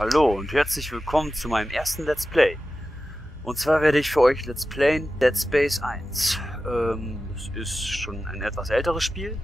Hallo und herzlich willkommen zu meinem ersten Let's Play. Und zwar werde ich für euch Let's Playen Dead Space 1. Ähm, es ist schon ein etwas älteres Spiel,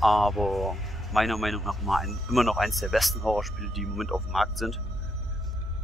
aber meiner Meinung nach immer, ein, immer noch eines der besten Horrorspiele, die im Moment auf dem Markt sind.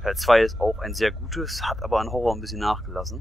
Teil 2 ist auch ein sehr gutes, hat aber an Horror ein bisschen nachgelassen.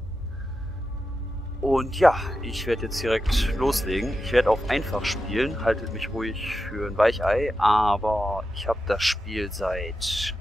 Und ja, ich werde jetzt direkt loslegen. Ich werde auf einfach spielen, haltet mich ruhig für ein Weichei, aber ich habe das Spiel seit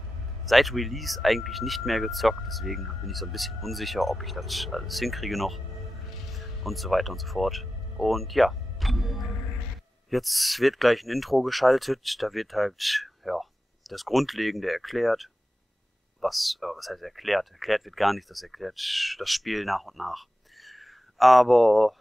seit Release eigentlich nicht mehr gezockt, deswegen bin ich so ein bisschen unsicher, ob ich das alles hinkriege noch und so weiter und so fort. Und ja, jetzt wird gleich ein Intro geschaltet, da wird halt, ja, das Grundlegende erklärt. Was, äh, was heißt erklärt? Erklärt wird gar nicht, das erklärt das Spiel nach und nach. Aber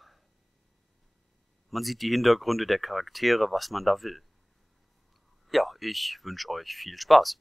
man sieht die Hintergründe der Charaktere, was man da will. Ja, ich wünsche euch viel Spaß.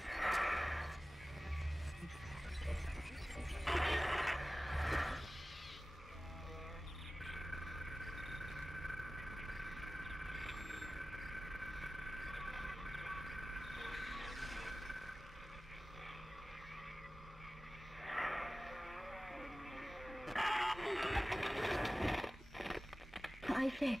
Isaac,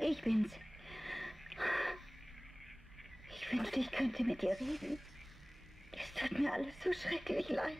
ich bin's. Ich wünschte, ich könnte mit dir reden. Es tut mir alles so schrecklich leid.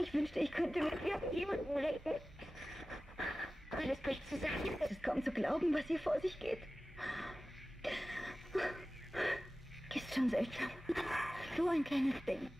Ich wünschte, ich könnte mit irgendjemandem reden. Alles bricht zusammen. Es ist kaum zu glauben, was hier vor sich geht. Ist schon seltsam. So ein kleines Ding.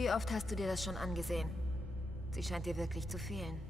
Wie oft hast du dir das schon angesehen? Sie scheint dir wirklich zu fehlen.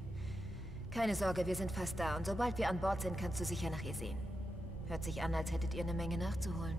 Keine Sorge, wir sind fast da und sobald wir an Bord sind, kannst du sicher nach ihr sehen. Hört sich an, als hättet ihr eine Menge nachzuholen.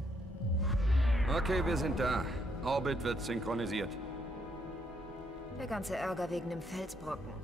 Okay, wir sind da. Orbit wird synchronisiert. Der ganze Ärger wegen dem Felsbrocken.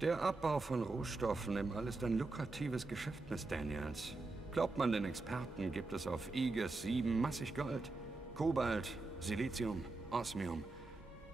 Der Abbau von Rohstoffen im All ist ein lukratives Geschäft, Miss Daniels. Glaubt man den Experten, gibt es auf Aegis 7 massig Gold, Kobalt, Silizium, Osmium.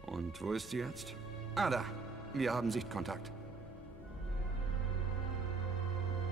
Und wo ist sie jetzt? Ah, da. Wir haben Sichtkontakt.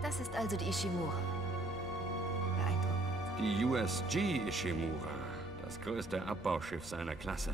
Das ist also die Ishimura. Beeindruckend. Die USG Ishimura. Das größte Abbauschiff seiner Klasse.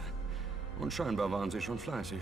Und scheinbar waren sie schon fleißig.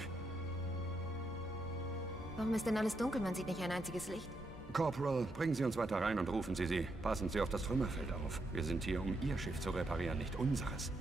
Warum ist denn alles dunkel? Man sieht nicht ein einziges Licht. Corporal, bringen Sie uns weiter rein und rufen Sie sie. Passen Sie auf das Trümmerfeld auf. Wir sind hier, um Ihr Schiff zu reparieren, nicht unseres.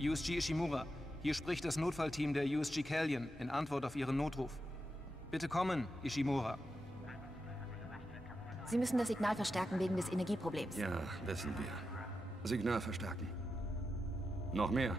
USG Ishimura, hier spricht das Notfallteam der USG Callion in Antwort auf Ihren Notruf. Bitte kommen, Ishimura. Sie müssen das Signal verstärken wegen des Energieproblems. Ja, wissen wir. Signal verstärken. Noch mehr.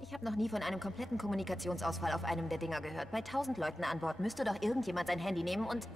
Ich habe noch nie von einem kompletten Kommunikationsausfall auf einem der Dinger gehört. Bei tausend Leuten an Bord müsste doch irgendjemand sein Handy nehmen und...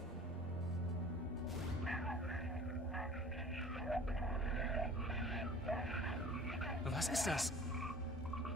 Was ist das?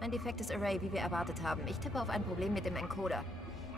Ein defektes Array, wie wir erwartet haben. Ich tippe auf ein Problem mit dem Encoder.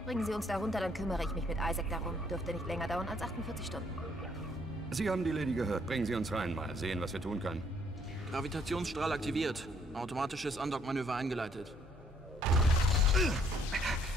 Bringen Sie uns da runter, dann kümmere ich mich mit Isaac darum. Dürfte nicht länger dauern als 48 Stunden. Sie haben die Lady gehört. Bringen Sie uns rein. Mal sehen, was wir tun können. Gravitationsstrahl aktiviert. Automatisches Undock-Manöver eingeleitet.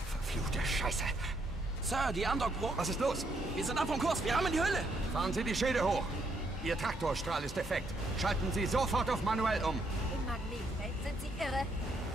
Verfluchte Scheiße. Sir, die Undock-Pro... Was ist los? Wir sind ab vom Kurs. Wir haben in die Hölle. Fahren Sie die Schilde hoch. Ihr Traktorstrahl ist defekt. Schalten Sie sofort auf manuell um. Irre.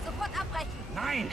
Sofort abbrechen. Nein!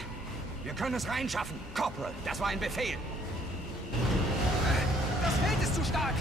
Wir können es reinschaffen. Corporal, das war ein Befehl. Das Feld ist zu stark.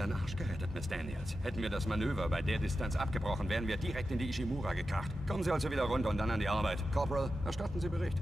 Ihren Arsch gerettet, Miss Daniels. Hätten wir das Manöver bei der Distanz abgebrochen, wären wir direkt in die Ishimura gekracht. Kommen Sie also wieder runter und dann an die Arbeit. Corporal, erstatten Sie Bericht.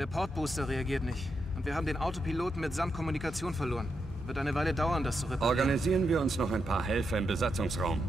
Der Portbooster reagiert nicht. Und wir haben den Autopiloten mitsamt Kommunikation verloren. Wird eine Weile dauern, das zu reparieren. Organisieren wir uns noch ein paar Helfer im Besatzungsraum.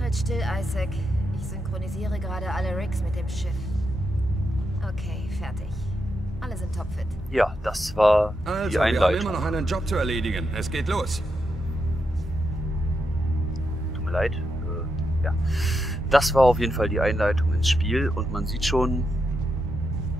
Halt still, Isaac. Ich synchronisiere gerade alle Rigs mit dem Schiff. Okay, fertig. Alle sind topfit. Ja, das war Also, die wir haben Einleitung. immer noch einen Job zu erledigen. Es geht los. Tut mir leid. Äh, ja. Das war auf jeden Fall die Einleitung ins Spiel und man sieht schon,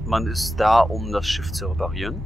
man ist da, um das Schiff zu reparieren.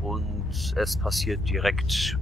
Und es passiert direkt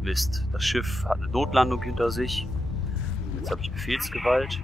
Mist. Das Schiff hat eine Notlandung hinter sich. Jetzt habe ich Befehlsgewalt.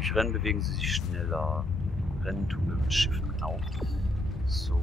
Ich rennen, bewegen Sie sich schneller. Rennen tun wir mit Schiff, genau. So.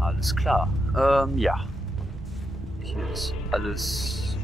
Alles klar. Ähm, ja. Hier ist alles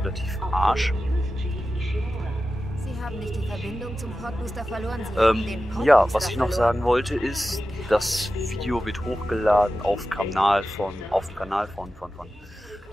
relativ Arsch. Sie haben nicht die Verbindung zum Portbooster verloren. Sie haben den Ähm, ja, was ich noch sagen wollte ist, das Video wird hochgeladen auf Kanal von, auf dem Kanal von, von, von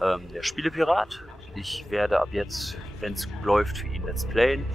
ähm, der Spielepirat. Ich werde ab jetzt, wenn es gut läuft, für ihn Let's Playen.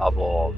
Aber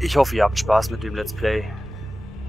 ich hoffe, ihr habt Spaß mit dem Let's Play.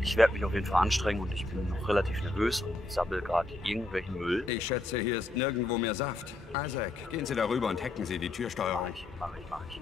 Ich werde mich auf jeden Fall anstrengen und ich bin noch relativ nervös und sammle gerade irgendwelchen Müll. Ich schätze, hier ist nirgendwo mehr Saft. Isaac, gehen Sie darüber und hacken Sie die Mach Türsteuerung. ich, mach ich, mach ich.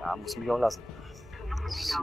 Ja, muss mich auch lassen. So.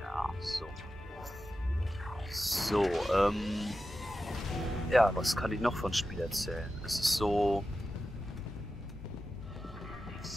Ja, so. So, ähm. Ja, was kann ich noch von Spiel erzählen? Es ist so.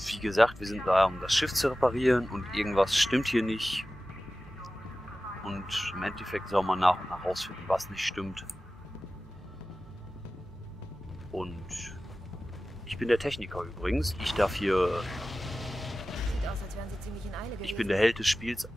Wie gesagt, wir sind da, um das Schiff zu reparieren und irgendwas stimmt hier nicht. Und im Endeffekt soll man nach und nach rausfinden, was nicht stimmt. Und ich bin der Techniker übrigens. Ich darf hier, Sieht aus, als wären Sie ziemlich in Eile gewesen. ich bin der Held des Spiels,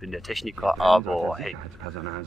bin der Techniker, aber hey,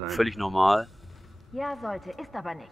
völlig normal. Ja, sollte, ist aber nicht.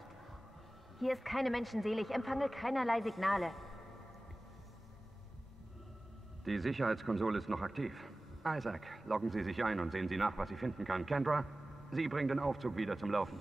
Hier ist keine Menschenseele, ich empfange keinerlei Signale. Die Sicherheitskonsole ist noch aktiv. Isaac, loggen Sie sich ein und sehen Sie nach, was Sie finden kann. Kendra, Sie bringen den Aufzug wieder zum Laufen.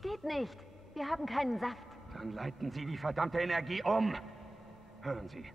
Geht nicht. Wir haben keinen Saft. Dann leiten Sie die verdammte Energie um. Hören Sie,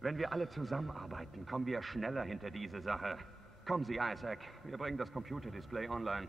wenn wir alle zusammenarbeiten, kommen wir schneller hinter diese Sache. Kommen Sie, Isaac. Wir bringen das Computerdisplay online.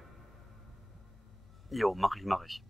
Jo, mach ich, mach ich.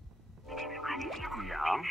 Ja.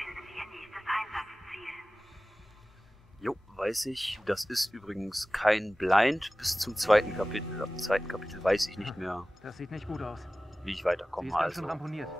Weiß ich. Das ist übrigens kein Blind bis zum zweiten Kapitel. Am zweiten Kapitel weiß ich nicht mehr, Das sieht nicht gut aus. wie ich Sie weiterkomme. Also,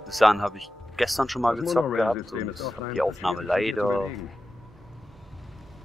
bis dahin habe ich gestern schon mal Das gezockt gehabt und die Aufnahme leider.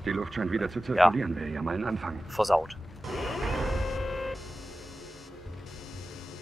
Die Luft scheint wieder zu zirkulieren, wäre ja mal ein Anfang. versaut.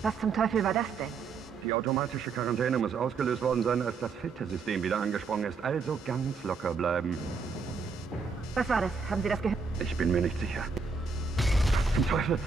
Was zum Teufel war das denn? Die automatische Quarantäne muss ausgelöst worden sein, als das Filtersystem wieder angesprungen ist. Also ganz locker bleiben. Was war das? Haben Sie das gehört? Ich bin mir nicht sicher. Was zum Teufel?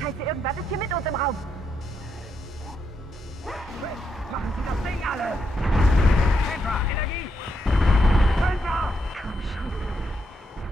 Scheiße, irgendwas ist hier mit uns im Raum. Machen Sie das Ding alle! Kendra, Energie! Kendra!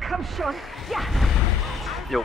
Komm schon. Ja, Jo.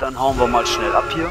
Dann hauen wir mal schnell ab hier.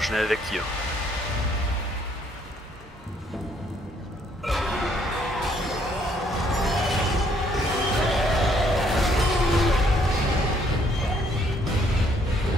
So, schnell weg hier.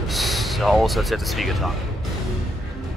Sah aus, als hätte es wehgetan.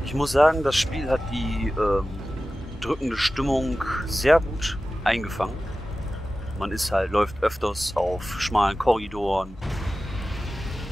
Ich muss sagen, das Spiel hat die ähm, drückende Stimmung sehr gut eingefangen. Man ist halt, läuft öfters auf schmalen Korridoren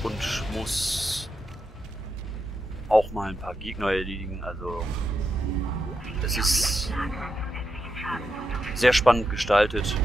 und muss auch mal ein paar Gegner erledigen. Also es ist sehr spannend gestaltet.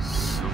So.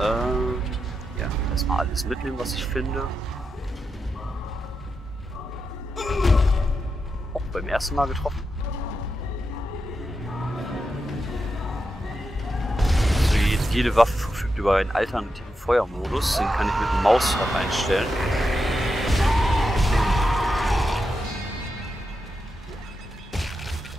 Äh, ja, erstmal alles mitnehmen, was ich finde. Oh, beim ersten Mal getroffen. Jede, jede Waffe verfügt über einen alternativen Feuermodus. Den kann ich mit dem Mausrad einstellen.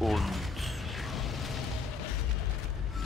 Und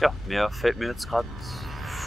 ja, mehr fällt mir jetzt gerade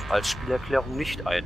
als Spielerklärung nicht ein.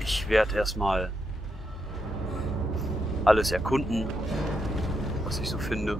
Ich werde erstmal alles erkunden, was ich so finde.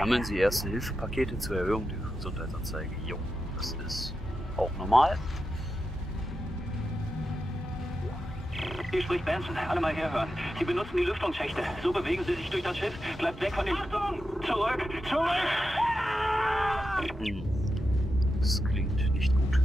Sammeln Sie erste Hilfepakete zur Erhöhung der Gesundheitsanzeige. Jo, das ist auch normal. Hier spricht Benson. Alle mal herhören. Sie benutzen die Lüftungsschächte. So bewegen Sie sich durch das Schiff. Bleibt weg von den... Achtung! Zurück! Zurück! Hm. Das klingt nicht gut.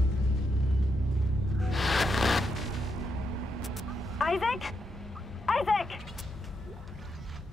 Isaac? Isaac!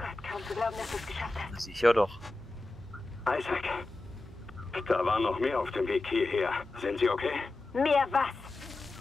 Gott, kaum zu glauben, dass du es geschafft hast. Sicher doch. Isaac, da war noch mehr auf dem Weg hierher. Sind Sie okay? Mehr was?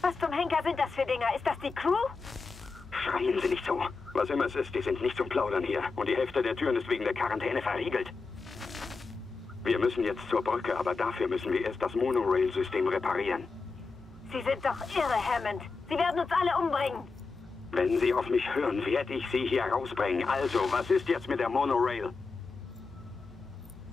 Was zum Henker sind das für Dinger? Ist das die Crew? Schreien Sie nicht so. Was immer es ist, die sind nicht zum Plaudern hier. Und die Hälfte der Türen ist wegen der Quarantäne verriegelt. Wir müssen jetzt zur Brücke, aber dafür müssen wir erst das Monorail-System reparieren. Sie sind doch irre, Hammond. Sie werden uns alle umbringen. Wenn Sie auf mich hören, werde ich Sie hier rausbringen. Also, was ist jetzt mit der Monorail?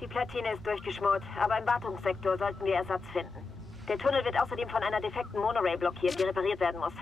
Die Platine ist durchgeschmort, aber im Wartungssektor sollten wir Ersatz finden. Der Tunnel wird außerdem von einer defekten Monorail blockiert, die repariert werden muss.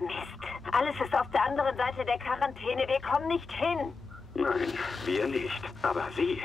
Mist. Alles ist auf der anderen Seite der Quarantäne. Wir kommen nicht hin. Nein, wir nicht. Aber Sie.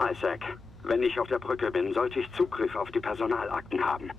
Isaac, wenn ich auf der Brücke bin, sollte ich Zugriff auf die Personalakten haben.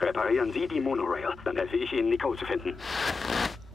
Reparieren Sie die Monorail, dann helfe ich Ihnen, Nicole zu finden.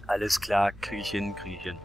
Alles klar, ich hin.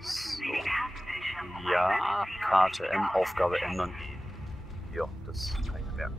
So. Ja, Karte M, Aufgabe ändern. Ja, das kann ich merken.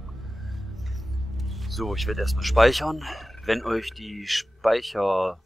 So, ich werde erstmal speichern. Wenn euch die Speicher...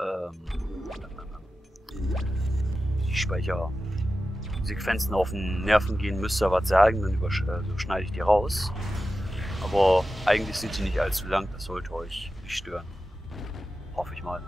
Ähm, die Speichersequenzen auf den Nerven gehen, müsst ihr was sagen, dann also schneide ich die raus. Aber eigentlich sind sie nicht allzu lang, das sollte euch nicht stören. Hoffe ich mal.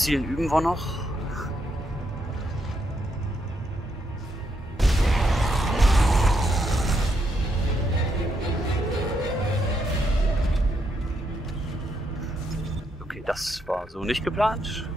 Zielen üben wir noch. Das war so nicht geplant.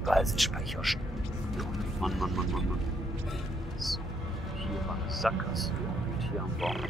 Überall sind Speicherstellen. Mann, Mann, Mann, Mann, Mann. So, hier war eine Sackgasse. Hier.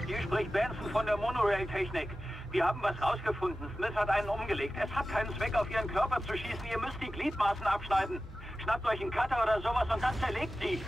Hier spricht Benson von der Monorail-Technik. Wir haben was rausgefunden. Smith hat einen umgelegt. Es hat keinen Zweck, auf Ihren Körper zu schießen. Ihr müsst die Gliedmaßen abschneiden. Schnappt euch einen Cutter oder sowas und dann zerlegt sie.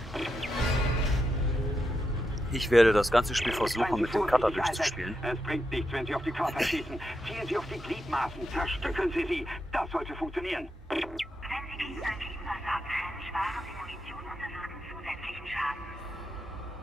Ich werde das ganze Spiel versuchen, mit dem Cutter durchzuspielen. Es bringt nichts, wenn Sie auf die Körper schießen. Zielen Sie auf die Gliedmaßen, zerstückeln Sie sie. Das sollte funktionieren. Wenn Sie dies an Gliedmaße abtrennen, sparen Sie Munition und bewirken zusätzlichen Schaden.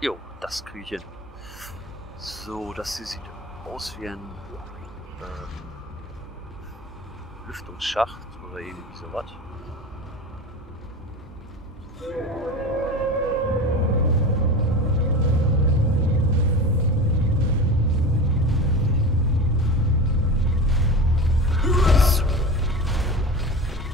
Jo, das hin. So, das hier sieht aus wie ein ähm, Lüftungsschacht oder irgendwie sowas.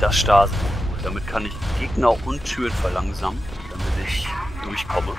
das Stasenmodul. Damit kann ich Gegner und Türen verlangsamen, damit ich durchkomme.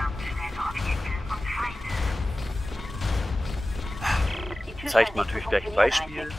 Zeigt natürlich gleich ein Beispiel.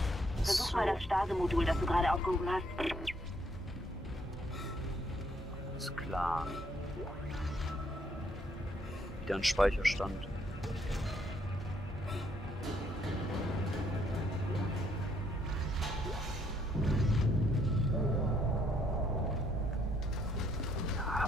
Versuch mal das Stasemodul, das du gerade aufgehoben hast. Ist klar. Wieder ein Speicherstand.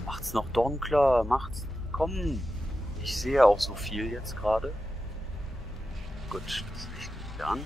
macht's noch dunkler, macht's. Komm. Ich sehe auch so viel jetzt gerade. Gut, das geht an.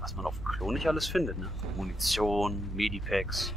Was man auf dem Klo nicht alles findet, ne? Munition, Medipacks.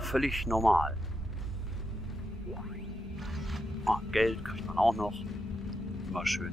Völlig normal. Ah, Geld kriegt man auch noch. Immer schön.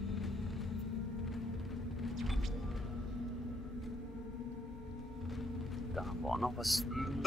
Da haben wir auch noch was liegen.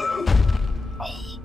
Och.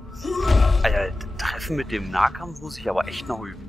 Alter, Treffen mit dem Nahkampf muss ich aber echt noch üben.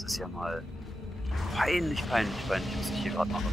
Das ist ja mal peinlich, peinlich, peinlich, was ich hier gerade mache.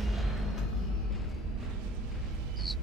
So.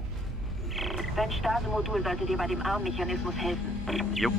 Dein Stasemodul sollte dir bei dem Armmechanismus helfen. Jo.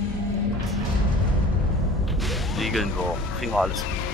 Regeln wir. Kriegen wir alles hin.